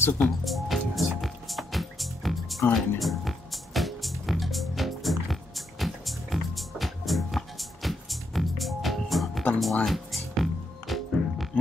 maksudnya oh ini.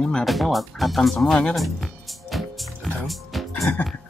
Mereknya Hatan semua kan?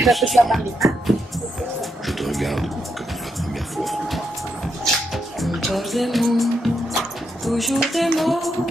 ne sais pas ce qui m'arrive. 385. Je te regarde comme pour la première fois. Encore des mots, toujours des mots,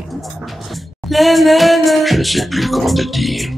les mêmes, Je ne sais plus comment te dire,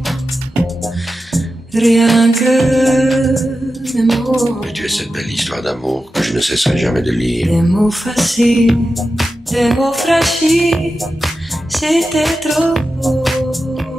rien que des mots, mais tu es cette belle histoire d'amour que je ne cesserai jamais de lire. des mots faciles, des mots fragiles, c'était trop beau,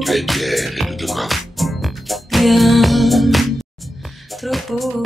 Tu es d'hier et de demain, bien trop beau,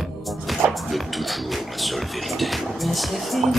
de toujours ma seule vérité. mais c'est fini,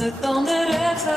le temps des rêves,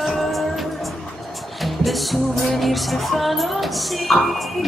les souvenirs se fanent aussi, quand on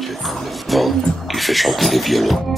Tu es comme le vent qui fait chanter les violons.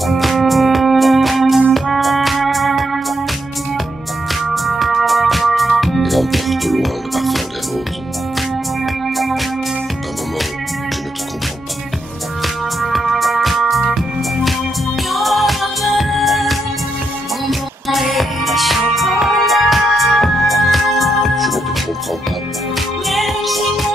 Et emporte loin le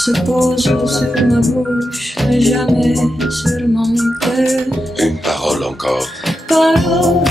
Se pose sur ma bouche, mais jamais sur mon cœur. Une parole encore. Parole,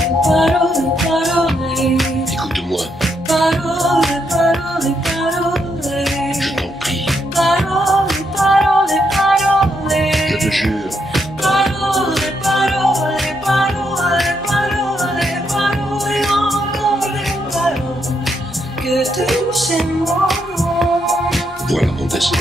voilà mon destin.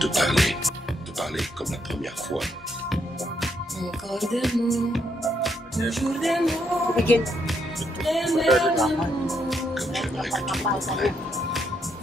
Te parler, te parler comme la première fois. encore des mots, toujours des mots, Bikin les mêmes mots, Comme j'aimerais que tu me comprennes.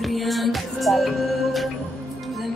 rien que des mots.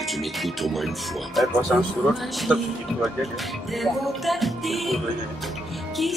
Que tu m'écoutes au moins une fois. Eh. Des qui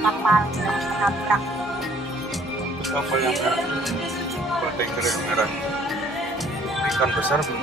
kapal yang menabrak kapal yang merah, tanker yang merah. Ikan besar belum?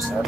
cœur.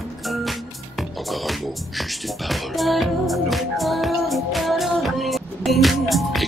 Encore un mot, juste une parole.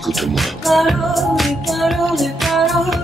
Parole, parole, parole. Écoute-moi, Parole, parole, parole.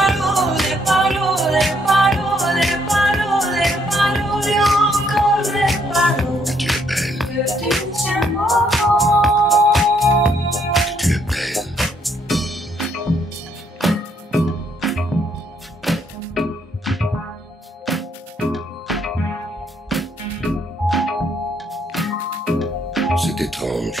Étrange.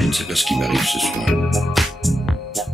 Je ne sais pas ce qui m'arrive ce soir.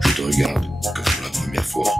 Je te regarde comme pour la première fois.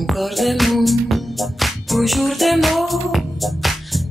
Encore des mots, toujours des mots,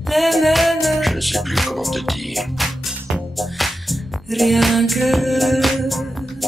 les mêmes, Je ne sais plus comment te dire, rien que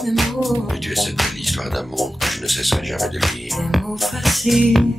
des mots, mais tu es cette belle histoire d'amour que je ne cesserai jamais de lire. des mots faciles,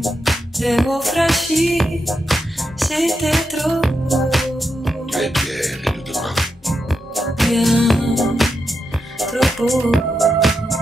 des cerveau fragile, c'était trop. Tu es pierre et Bien, trop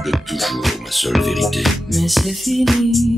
de toujours ma seule vérité. Mais c'est fini,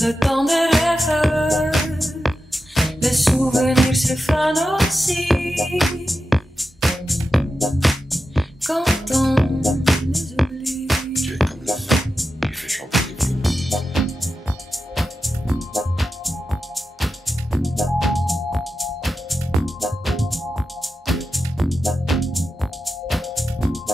le temps des rêves. Les souvenirs se fanent aussi.